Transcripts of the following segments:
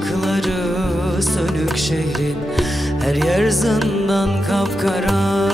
ışıkları sönük şehrin Her yer zindan kapkaranlık.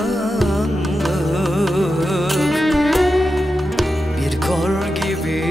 Bir kor gibi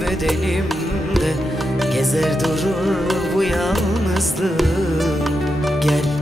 bedenimde Gezer durur bu yalnızlık. Gel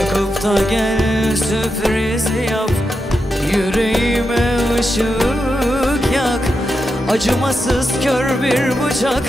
Çıkıp da gel sürpriz yap. Yüreğime ışık yak. Acımasız kör bir bıçak.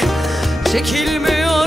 Çekilmiyor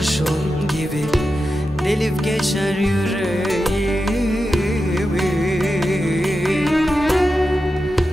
kurşun gibi Delip geçer yüreğimi.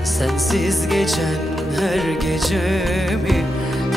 Sensiz geçen her gecemi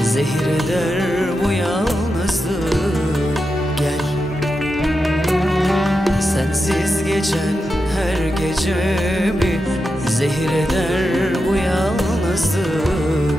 Zehir eder bu yalnızlık. Gel. Sensiz geçen her gecemi Zehir eder bu yalnızlık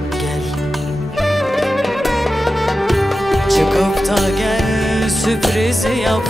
sürpriz yap.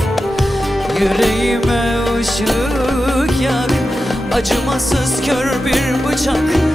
Yüreğime ışık yak. Acımasız kör bir bıçak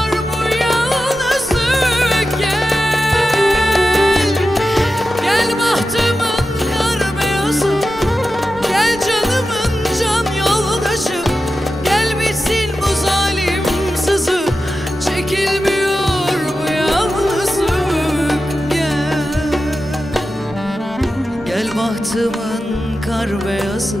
Bahtımın kar beyazı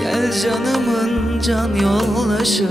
Gel canımın can yoldaşı.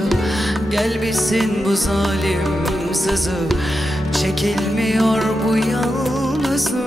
Gel bitsin bu zalim sızı Çekilmiyor bu yalnızlık